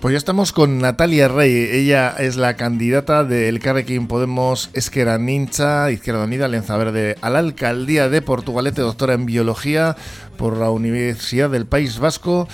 Pues ya estamos con Natalia Rey. Ella es la candidata del Carrequín Podemos Esquerra Nincha, Izquierda Unida, Alianza Verde, a la alcaldía de Portugalete, doctora en biología por la Universidad del País Vasco.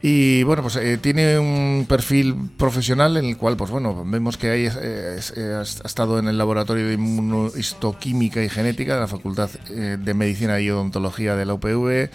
Y bueno, pues eh, tiene un perfil profesional en el cual, pues bueno, vemos que eh, eh, ha estado en el laboratorio de inmunohistoquímica y genética de la Facultad de Medicina y Odontología de la UPV,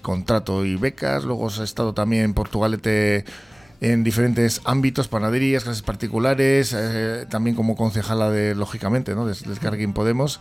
contrato y becas. Luego ha estado también en Portugalete en diferentes ámbitos, panaderías, clases particulares, eh, también como concejala de, lógicamente, ¿no? del, del Podemos.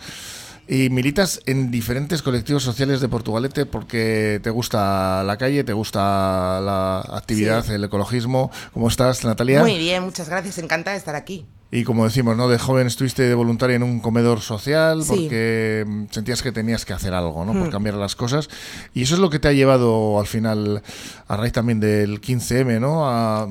Y militas en diferentes colectivos sociales de Portugalete porque te gusta la calle, te gusta la actividad, el ecologismo. ¿Cómo estás, Natalia? Muy bien, muchas gracias, encantada de estar aquí. Y como decimos, ¿no? De joven estuviste de voluntaria en un comedor social porque mm, sentías que tenías que hacer algo, ¿no? Por hmm. cambiar las cosas. Y eso es lo que te ha llevado al final, a raíz también del 15M, ¿no? A,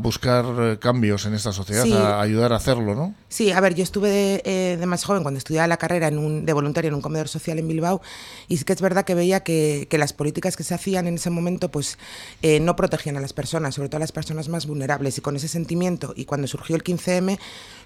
buscar cambios en esta sociedad, a ayudar a hacerlo, ¿no? Sí, a ver, yo estuve de, eh, más joven cuando estudiaba la carrera en un, de voluntaria en un comedor social en Bilbao y sí que es verdad que veía que, las políticas que se hacían en ese momento pues eh, no protegían a las personas, sobre todo a las personas más vulnerables. Y con ese sentimiento y cuando surgió el 15M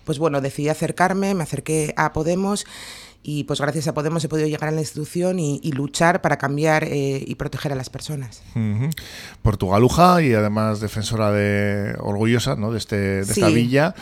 pues bueno, decidí acercarme, me acerqué a Podemos y pues gracias a Podemos he podido llegar a la institución y, luchar para cambiar eh, y proteger a las personas. Portugaluja y además defensora de orgullosa ¿no? de, este, de esta villa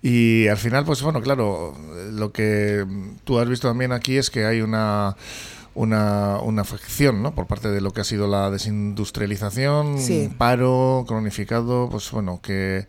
y al final pues bueno claro lo que tú has visto también aquí es que hay una una, una afección ¿no? por parte de lo que ha sido la desindustrialización, paro cronificado, pues bueno, que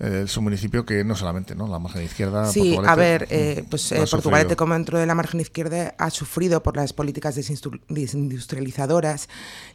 eh, su municipio que no solamente, ¿no? La margen izquierda. Sí, a ver, eh, pues eh, Portugalete como dentro de la margen izquierda ha sufrido por las políticas desindustrializadoras,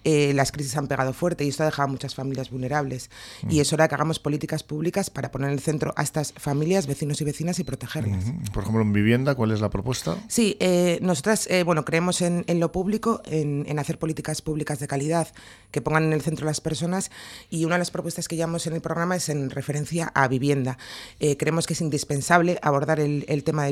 las crisis han pegado fuerte y esto ha dejado a muchas familias vulnerables. Y mm. es hora que hagamos políticas públicas para poner en el centro a estas familias, vecinos y vecinas y protegerlas. Por ejemplo, en vivienda, ¿cuál es la propuesta? Sí, nosotras, bueno, creemos en, lo público, en, en, hacer políticas públicas de calidad que pongan en el centro a las personas y una de las propuestas que llevamos en el programa es en referencia a vivienda. Eh, creemos que es indispensable abordar el, tema de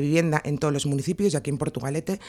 vivienda en todos los municipios y aquí en Portugalete.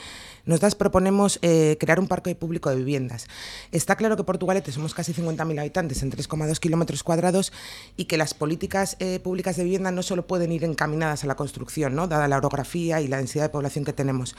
Nosotras proponemos eh, crear un parque público de viviendas. Está claro que Portugalete somos casi 50.000 habitantes en 3,2 kilómetros cuadrados y que las políticas eh, públicas de vivienda no solo pueden ir encaminadas a la construcción, ¿no? dada la orografía y la densidad de población que tenemos.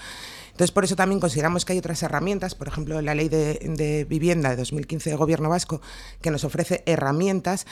Entonces, por eso también consideramos que hay otras herramientas, por ejemplo, la Ley de, Vivienda de 2015 de Gobierno Vasco, que nos ofrece herramientas,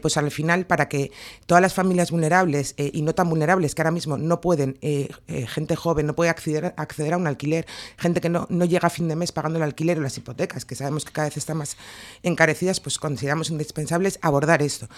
pues al final, para que todas las familias vulnerables eh, y no tan vulnerables que ahora mismo no pueden, eh, eh, gente joven no puede acceder, a un alquiler, gente que no, no, llega a fin de mes pagando el alquiler o las hipotecas, que sabemos que cada vez están más encarecidas, pues consideramos indispensables abordar esto.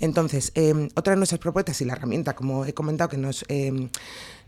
Entonces, otra de nuestras propuestas y la herramienta, como he comentado, que nos,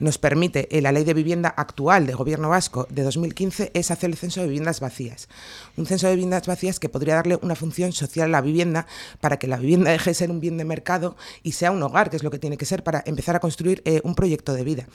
nos permite la ley de vivienda actual de Gobierno Vasco de 2015 es hacer el censo de viviendas vacías. Un censo de viviendas vacías que podría darle una función social a la vivienda para que la vivienda deje de ser un bien de mercado y sea un hogar, que es lo que tiene que ser para empezar a construir eh, un proyecto de vida.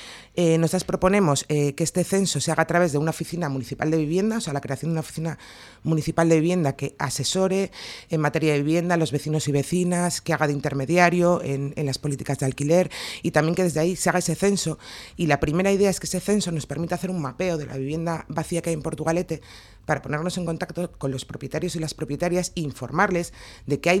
Eh, nosotros proponemos eh, que este censo se haga a través de una oficina municipal de vivienda, o sea, la creación de una oficina municipal de vivienda que asesore en materia de vivienda a los vecinos y vecinas, que haga de intermediario en, en las políticas de alquiler y también que desde ahí se haga ese censo. Y la primera idea es que ese censo nos permita hacer un mapeo de la vivienda vacía que hay en Portugalete para ponernos en contacto con los propietarios y las propietarias e informarles de que hay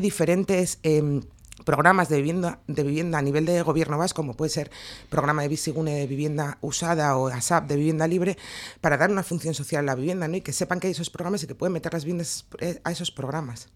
diferentes... Em, programas de vivienda, de vivienda a nivel de gobierno vasco, como puede ser programa de Visigune de vivienda usada o ASAP de vivienda libre, para dar una función social a la vivienda y que sepan que hay esos programas y que pueden meter las viviendas eh, a esos programas.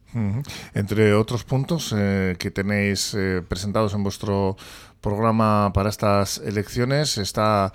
Entre otros puntos eh, que tenéis eh, presentados en vuestro programa para estas elecciones está,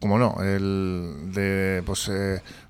como no, el de pues,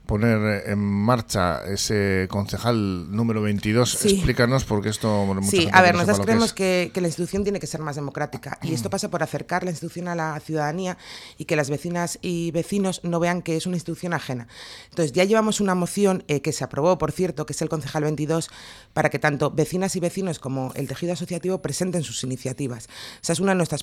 poner en marcha ese concejal número 22. Explícanos porque esto... sí, a ver, nosotros creemos que, que, la institución tiene que ser más democrática y esto pasa por acercar la institución a la ciudadanía y que las vecinas y vecinos no vean que es una institución ajena. Entonces, ya llevamos una moción eh, que se aprobó, por cierto, que es el concejal 22, para que tanto vecinas y vecinos como el tejido asociativo presenten sus iniciativas. Esa es una de nuestras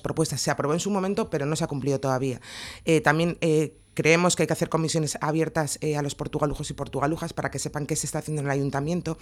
propuestas. Se aprobó en su momento, pero no se ha cumplido todavía. Eh, también... Eh, Creemos que hay que hacer comisiones abiertas eh, a los portugalujos y portugalujas para que sepan qué se está haciendo en el ayuntamiento.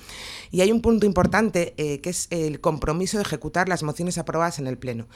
Y hay un punto importante eh, que es el compromiso de ejecutar las mociones aprobadas en el Pleno.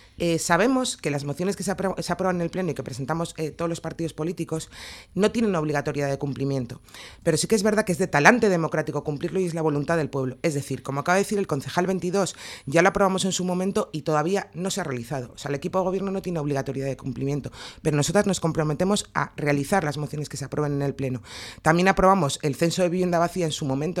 Eh, sabemos que las mociones que se, aprueban en el Pleno y que presentamos eh, todos los partidos políticos no tienen obligatoriedad de cumplimiento, pero sí que es verdad que es de talante democrático cumplirlo y es la voluntad del pueblo. Es decir, como acaba de decir el concejal 22, ya lo aprobamos en su momento y todavía no se ha realizado. O sea, el equipo de gobierno no tiene obligatoriedad de cumplimiento, pero nosotras nos comprometemos a realizar las mociones que se aprueben en el Pleno. También aprobamos el censo de vivienda vacía en su momento,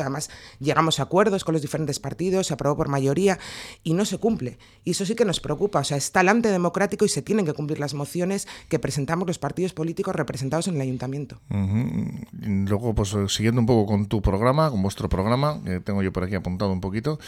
además llegamos a acuerdos con los diferentes partidos, se aprobó por mayoría y no se cumple. Y eso sí que nos preocupa, o sea, es talante democrático y se tienen que cumplir las mociones que presentamos los partidos políticos representados en el ayuntamiento. Luego, pues siguiendo un poco con tu programa, con vuestro programa, que tengo yo por aquí apuntado un poquito,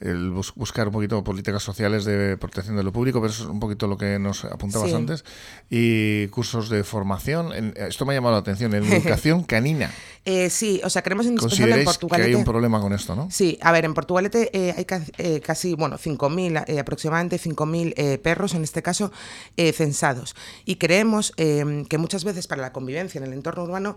el buscar un poquito políticas sociales de protección de lo público, pero eso es un poquito lo que nos apuntabas antes, y cursos de formación. esto me ha llamado la atención, en educación canina. Eh, sí, o sea, queremos indispensable en Portugalete. que hay un problema con esto, ¿no? Sí, a ver, en Portugalete eh, hay eh, casi, bueno, 5.000, aproximadamente 5.000 perros, en este caso, censados. Y creemos que muchas veces para la convivencia en el entorno urbano,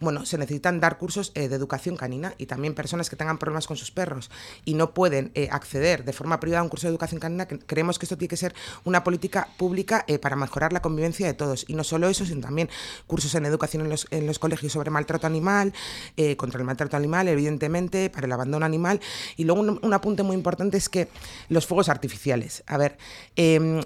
bueno, se necesitan dar cursos de educación canina y también personas que tengan problemas con sus perros y no pueden acceder de forma privada a un curso de educación canina, creemos que esto tiene que ser una política pública para mejorar la convivencia de todos. Y no solo eso, sino también cursos en educación en los, en los colegios sobre maltrato animal, eh, contra el maltrato animal, evidentemente, para el abandono animal. Y luego un, apunte muy importante es que los fuegos artificiales. A ver, em,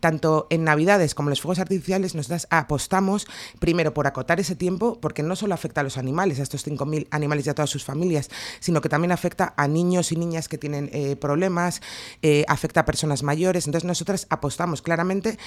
tanto en Navidades como en los fuegos artificiales nosotros apostamos primero por acotar ese tiempo, porque no solo afecta a los animales, a estos 5.000 animales y a todas sus familias, sino que también afecta a niños y niñas que tienen eh, problemas, eh, afecta a personas mayores. Entonces nosotras apostamos claramente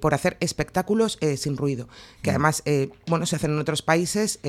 por hacer espectáculos sin ruido, que mm. además, bueno, se hacen en otros países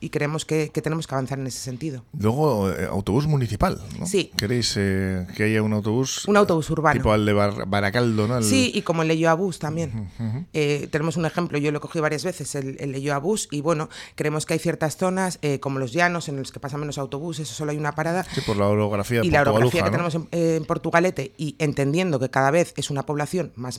y creemos que que tenemos que avanzar en ese sentido. Luego, eh, autobús municipal, ¿no? Sí. ¿Queréis eh, que haya un autobús? Un autobús urbano. Tipo al de Baracaldo, ¿no? Sí, y como el Leyo Bus también. Eh, tenemos un ejemplo, yo lo he cogido varias veces, el, el Leyo Bus, y bueno, creemos que hay ciertas zonas, como los llanos, en los que pasan menos autobuses, solo hay una parada. Sí, por la orografía Y la orografía que tenemos en, Portugalete, y entendiendo que cada vez es una población más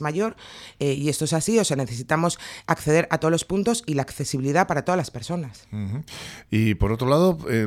mayor, y esto es así, o sea, necesitamos acceder a todos los puntos y la accesibilidad para todas las personas. Y por otro lado, eh,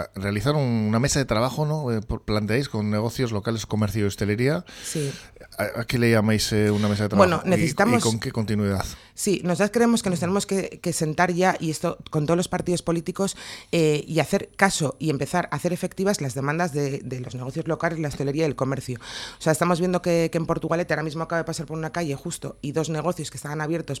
realizar una mesa de trabajo, ¿no? Eh, planteáis con negocios locales, comercio y hostelería. Sí. ¿A, qué le llamáis eh, una mesa de trabajo? Bueno, necesitamos... ¿Y, con qué continuidad? Sí, nosotros creemos que nos tenemos que, sentar ya, y esto con todos los partidos políticos, y hacer caso y empezar a hacer efectivas las demandas de, los negocios locales, la hostelería y el comercio. O sea, estamos viendo que, en Portugalete ahora mismo acaba de pasar por una calle justo y dos negocios que estaban abiertos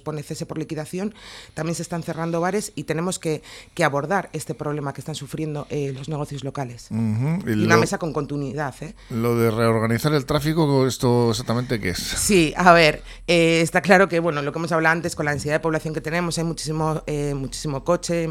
pone cese por liquidación, también se están cerrando bares y tenemos que abordar este problema que están sufriendo eh, los negocios locales. y, una mesa con continuidad. ¿eh? Lo de reorganizar el tráfico, ¿esto exactamente qué es? Sí, a ver, eh, está claro que, bueno, lo que hemos hablado antes, con la densidad de población que tenemos, hay muchísimo, muchísimo coche,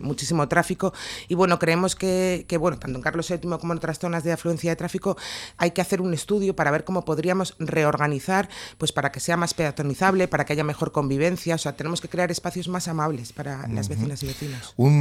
muchísimo tráfico, y bueno, creemos que, que, bueno, tanto en Carlos VII como en otras zonas de afluencia de tráfico, hay que hacer un estudio para ver cómo podríamos reorganizar, pues para que sea más peatonizable, para que haya mejor convivencia, o sea, tenemos que crear espacios más amables para las vecinas y vecinos. Un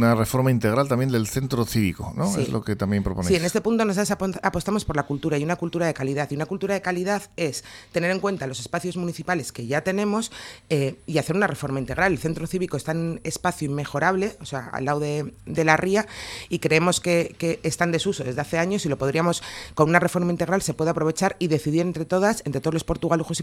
una reforma integral también del centro cívico, ¿no? Es lo que también proponéis. Sí, en este punto nos apostamos por la cultura y una cultura de calidad. Y una cultura de calidad es tener en cuenta los espacios municipales que ya tenemos eh, y hacer una reforma integral. El centro cívico está en espacio inmejorable, o sea, al lado de, la ría, y creemos que, que está en desuso desde hace años y lo podríamos, con una reforma integral, se puede aprovechar y decidir entre todas, entre todos los portugalujos y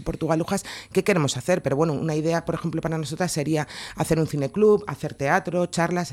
portugalujas, qué queremos hacer. Pero bueno, una idea, por ejemplo, para nosotras sería hacer un cineclub, hacer teatro, charlas,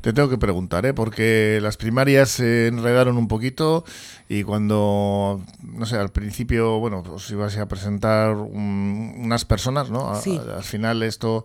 Te tengo que preguntar, ¿eh? porque las primarias se enredaron un poquito y cuando, no sé, al principio, bueno, os ibas a presentar unas personas, ¿no? al final esto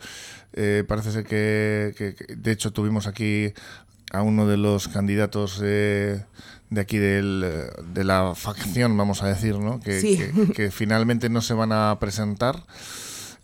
eh, parece ser que, de hecho, tuvimos aquí a uno de los candidatos de aquí del, de la facción, vamos a decir, ¿no? que, que finalmente no se van a presentar.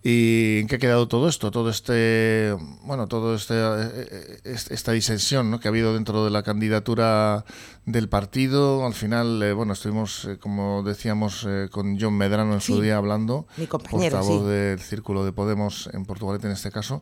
¿Y en qué ha quedado todo esto? Todo este, bueno, todo este, eh, esta disensión ¿no? que ha habido dentro de la candidatura del partido. Al final, eh, bueno, estuvimos, eh, como decíamos, con John Medrano en su día hablando, mi portavoz del Círculo de Podemos en Portugalete en este caso.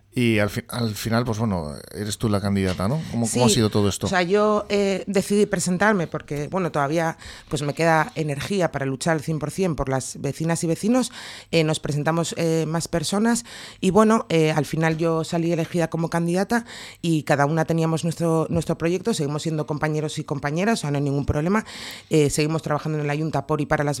Y al, al final, pues bueno, eres tú la candidata, ¿no? ¿Cómo, ¿cómo ha sido todo esto? O sea, yo eh, decidí presentarme porque, bueno, todavía pues me queda energía para luchar al 100% por las vecinas y vecinos. Eh, nos presentamos eh, más personas y, bueno, al final yo salí elegida como candidata y cada una teníamos nuestro, nuestro proyecto. Seguimos siendo compañeros y compañeras, o sea, no hay ningún problema. seguimos trabajando en la Junta por y para las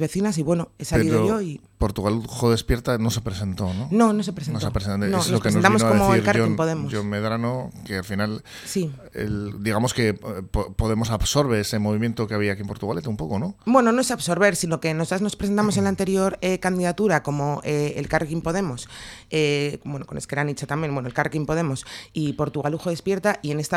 vecinas y, bueno, he salido yo y... Portugal Jo Despierta no se presentó, ¿no? No, no se presentó. No se presentó. No, es nos lo que nos vino a como el Carrequín Podemos. John Medrano, que al final, Sí. el- digamos que eh, po- Podemos absorbe ese movimiento que había aquí en Portugalete un poco, ¿no? Bueno, no es absorber, sino que nosotras nos presentamos en la anterior eh, candidatura como eh, el Carrequín Podemos, eh, bueno, con Esqueranicha también, bueno, el Carrequín Podemos y Portugalujo Despierta, y en esta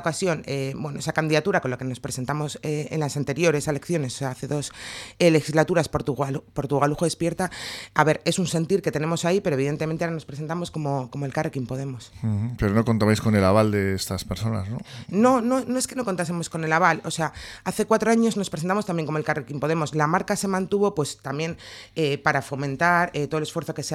ocasión, eh, bueno, esa candidatura con la que nos presentamos eh, en las anteriores elecciones, o sea, hace dos legislaturas, Portugal, Portugalujo Despierta, a ver, es un sentir que tenemos ahí, pero evidentemente ahora nos presentamos como, como el Carrequín Podemos. Pero no contabais con el aval de estas personas, ¿no? No, no, no es que no contásemos con el aval. O sea, hace cuatro años nos presentamos también como el Carrequín Podemos. La marca se mantuvo, pues también eh, para fomentar eh, todo el esfuerzo que se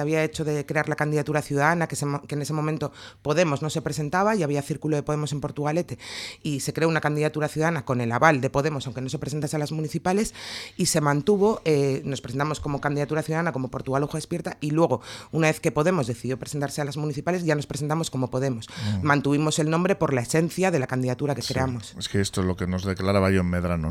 había hecho de crear la candidatura ciudadana, que, se en ese momento Podemos no se presentaba y había círculo de Podemos en Portugalete y se creó una candidatura ciudadana con el aval de Podemos, aunque no se presentase a las municipales, y se mantuvo. eh, nos presentamos como candidatura ciudadana, como Portugal Ojo Despierta, y luego, una vez que Podemos decidió presentarse a las municipales, ya nos presentamos como Podemos. Mantuvimos el nombre por la esencia de la candidatura que creamos. Es que esto es lo que nos declaraba John Medrano,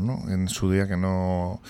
¿no? En su día que no...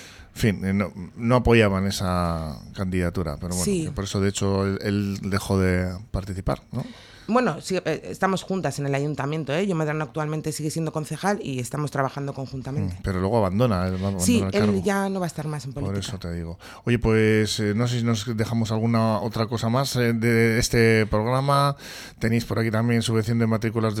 En fin, eh, no, no apoyaban esa candidatura, pero bueno, Sí. por eso de hecho él, él dejó de participar, ¿no? Bueno, sí, eh, estamos juntas en el ayuntamiento, ¿eh? Yo Medrano actualmente sigue siendo concejal y estamos trabajando conjuntamente. Pero luego abandona, Sí, el cargo. él ya no va a estar más en Por política. eso te digo. Oye, pues eh, no sé si nos dejamos alguna otra cosa más eh, de este programa. Tenéis por aquí también subvención de matrículas de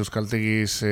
Euskalteguis.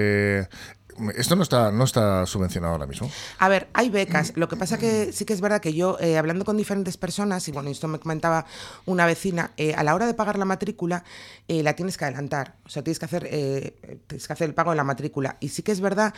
Esto no está, no está subvencionado ahora mismo. A ver, hay becas. Lo que pasa que sí que es verdad que yo, eh, hablando con diferentes personas, y bueno, esto me comentaba una vecina, eh, a la hora de pagar la matrícula, eh, la tienes que adelantar. O sea, tienes que hacer, eh, tienes que hacer el pago de la matrícula. Y sí que es verdad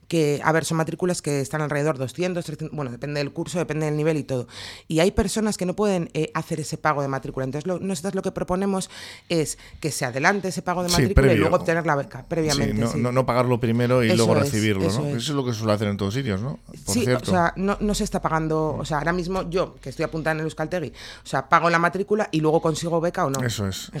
que, a ver, son matrículas que están alrededor 200, 300, bueno, depende del curso, depende del nivel y todo. Y hay personas que no pueden hacer ese pago de matrícula. Entonces, lo- nosotros lo que proponemos es que se adelante ese pago de Sí, matrícula y luego obtener la beca previamente. Sí, no, sí. no- no pagarlo primero y Eso luego es, recibirlo, eso ¿no? es. Eso es lo que suele hacer en todos sitios, ¿no? Por sí, cierto. o sea, no, no se está pagando, o sea, ahora mismo yo, que estoy apuntada en el Euskaltegui, o sea, pago la matrícula y luego consigo beca o no. Eso es, En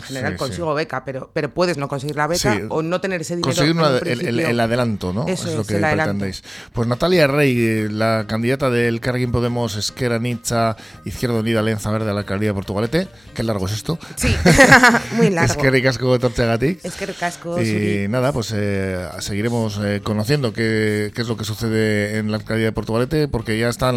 general sí, consigo beca, pero, pero puedes no conseguir la beca o no tener ese dinero. Conseguir una- el, el- principio. el adelanto, ¿no? Eso es lo es, que pretendéis. Pues Natalia Rey, la candidata del Carguín Podemos Esquerra Nitza, Izquierda Unida, Alianza Verde a la alcaldía de Portugalete. Qué largo es esto. Sí, muy largo. Eskerrik asko etortzeagatik. Es que casco, Y nada, pues eh, seguiremos eh, conociendo qué, qué es lo que sucede en la alcaldía de Portugalete, porque ya están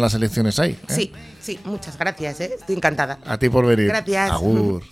las elecciones ahí. ¿eh? Sí, sí, muchas gracias, ¿eh? estoy encantada. A ti por venir. Gracias. Agur.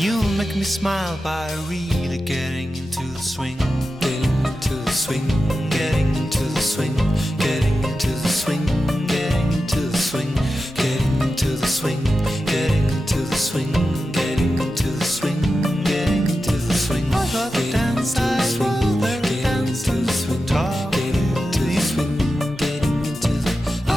You make me smile by really getting